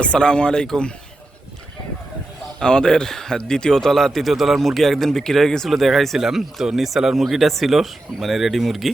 আসসালামু আলাইকুম। আমাদের দ্বিতীয় তলা, তৃতীয় তলার মুরগি একদিন বিক্রি হয়ে গেছিল, দেখাইছিলাম। তো নিচতলার মুরগিটা ছিল মানে রেডি মুরগি।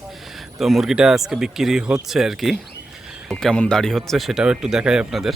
তো মুরগিটা আজকে বিক্রি হচ্ছে আর কি। কেমন দাড়ি হচ্ছে সেটাও একটু দেখাই আপনাদের।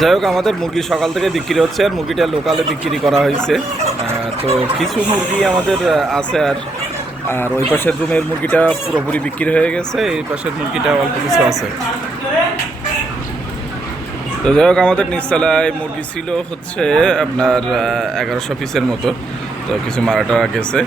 যাই হোক, আমাদের মুরগি সকাল থেকে বিক্রি হচ্ছে আর মুরগিটা লোকালে বিক্রি করা হয়েছে। তো কিছু মুরগি আমাদের আছে আর আর ওই পাশের রুমের মুরগিটা পুরোপুরি বিক্রি হয়ে গেছে, এই পাশের মুরগিটা অল্প কিছু আছে। তো যাই হোক, আমাদের নিচতলায় মুরগি ছিল হচ্ছে আপনার এগারোশো পিসের মতো, তো কিছু মারাটা গেছে।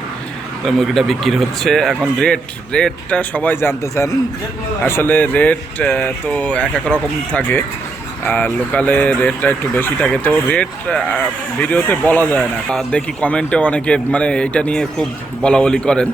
তো মুরগিটা বিক্রি হচ্ছে। এখন রেট রেটটা সবাই জানতে চান। আসলে রেট তো এক এক রকম থাকে। আর লোকালে রেটটা একটু বেশি থাকে। তো রেট ভিডিওতে বলা যায় না। দেখি কমেন্টে অনেকে মানে এটা নিয়ে খুব বলা বলি করেন।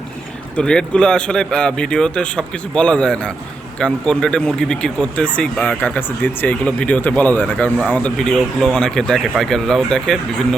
তো রেটগুলো আসলে ভিডিওতে সব কিছু বলা যায় না। কারণ কোন রেটে মুরগি বিক্রি করতেছি বা কার কাছে দিচ্ছি, এইগুলো ভিডিওতে বলা যায় না। কারণ আমাদের ভিডিওগুলো অনেকে দেখে, পাইকাররাও দেখে, বিভিন্ন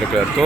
লোকেরা। তো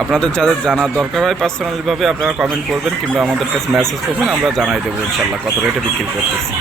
আপনাদের যাদের জানার দরকার হয় পার্সোনালিভাবে আপনারা কমেন্ট করবেন কিংবা আমাদের কাছে মেসেজ করবেন, আমরা জানাই দেবো ইনশাল্লাহ কত রেটে বিক্রি করতেছি।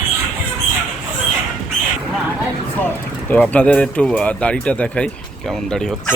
তো আপনাদের একটু দাড়িটা দেখাই কেমন দাড়ি হচ্ছে।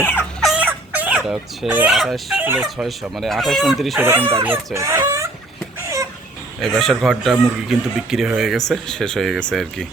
এটা হচ্ছে আঠাশ কিলো ছয়শো মানে আঠাশ উনত্রিশ এরকম দাড়ি হচ্ছে। এই বাসার ঘরটা মুরগি কিন্তু বিক্রি হয়ে গেছে, শেষ হয়ে গেছে আর কি।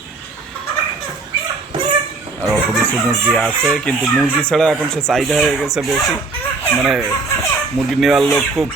আর অল্প কিছু মুরগি আছে, কিন্তু মুরগি ছাড়া এখন সে চাহিদা হয়ে গেছে বেশি। মানে মুরগি নেওয়ার লোক খুব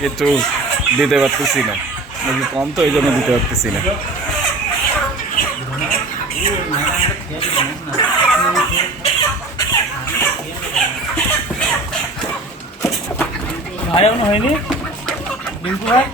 কিন্তু দিতে পারতেছি না। মুরগি কম তো, এই জন্য দিতে পারতেছি না। ভাই হয়নি? ডিম্পু ভাই?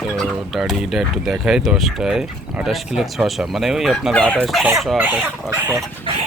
তো দাড়িটা একটু দেখাই দশটায়। আঠাশ কিলো ছশো মানে ওই আপনার আঠাশ, ছশো, আঠাশ, পাঁচশো,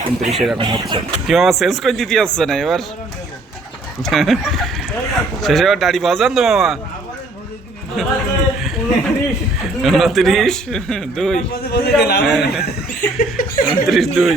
উনত্রিশ এরকম হচ্ছে। কি আমার চেঞ্জ করে দিতে আসছে না এবার? শেষে এবার দাড়ি বাজান তো মামা। উনত্রিশ, দুই। উনত্রিশ, দুই।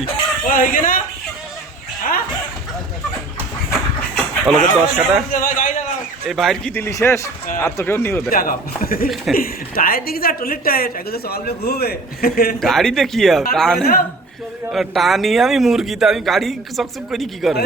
দশ কাটা এই বাইর কি দিলি শেষ? আর তো কেউ নিও দেয় টায়ার দিকে যা টলির টায়ার। আগে তো চলবে ঘুরবে গাড়িতে কি হবে টান টানি আমি মুরগি তো আমি গাড়ি চকচক করি কি করব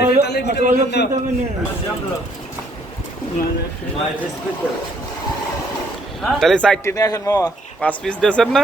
তাহলে সাইডটি নিয়ে আসেন মামা পাঁচ পিস দিয়েছেন না?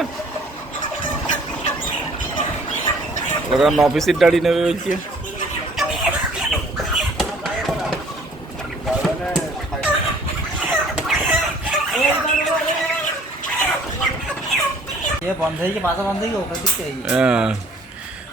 ওরা ন পিসের গাড়ি নেবে বলছে।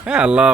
হয়ে আল্লাহ,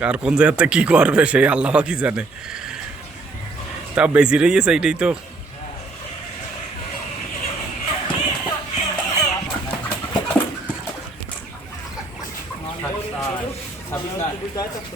কার কোন জায়গাতে কি করবে সেই আল্লাহ কি জানে? তা বেশি রয়েছে এইটাই তো।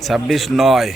ছাব্বিশ নয়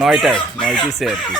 নয়টায়, নয় পিসে আর কি।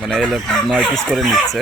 মানে এলো, নয় পিস করে নিচ্ছে।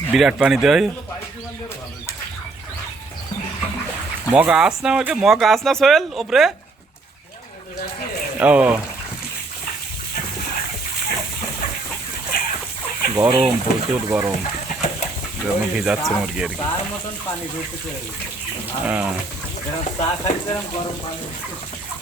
বিরাট পানি দেয়। মগ আস না আমাকে, মগ আস না সোহেল, ওপরে। ও। গরম, প্রচুর গরম। যেমন ভিজাচ্ছে মুরগি আর কি। হ্যাঁ।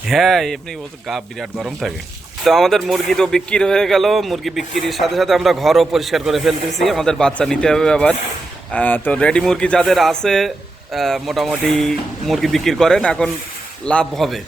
হ্যাঁ এমনি ও গা বিরাট গরম থাকে। তো আমাদের মুরগি তো বিক্রি হয়ে গেল। মুরগি বিক্রির সাথে সাথে আমরা ঘরও পরিষ্কার করে ফেলতেছি। আমাদের বাচ্চা নিতে হবে আবার। তো রেডি মুরগি যাদের আছে মোটামুটি মুরগি বিক্রি করেন, এখন লাভ হবে,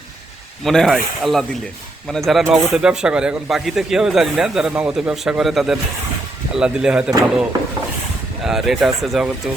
মনে হয়, আল্লাহ দিলে। মানে যারা নগদে ব্যবসা করে, এখন বাকিতে কী হবে জানি না, যারা নগদে ব্যবসা করে, তাদের আল্লাহ দিলে হয়তো ভালো রেট আছে, যেহেতু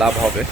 লাভ হবে।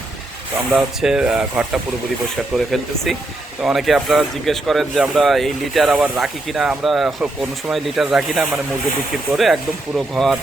তো আমরা হচ্ছে ঘরটা পুরোপুরি পরিষ্কার করে ফেলতেছি। তো অনেকে আপনারা জিজ্ঞেস করেন যে আমরা এই লিটার আবার রাখি কিনা? আমরা কোনো সময় লিটার রাখি না? মানে মুরগি বিক্রি করে একদম পুরো ঘর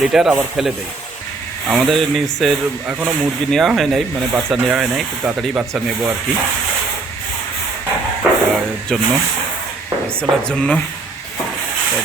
লিটার আবার ফেলে দেই। আমাদের নিচের এখনও মুরগি নেওয়া হয় নাই মানে বাচ্চা নেওয়া হয় নাই, খুব তাড়াতাড়ি বাচ্চা নেব আর কি। জন্য জন্য।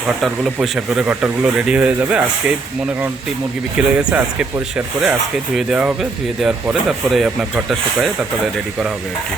ঘরটারগুলো পরিষ্কার করে ঘরটারগুলো রেডি হয়ে যাবে। আজকেই মনে করেনটি মুরগি বিক্রি হয়ে গেছে, আজকে পরিষ্কার করে আজকে ধুয়ে দেওয়া হবে। ধুয়ে দেওয়ার পরে তারপরে আপনার ঘরটা শুকায় তারপরে রেডি করা হবে আর কি।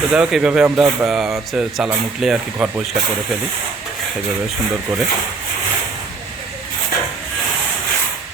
তো যাই হোক, এইভাবে আমরা হচ্ছে চালান উঠলে আর কি ঘর পরিষ্কার করে ফেলি। সেইভাবে সুন্দর করে।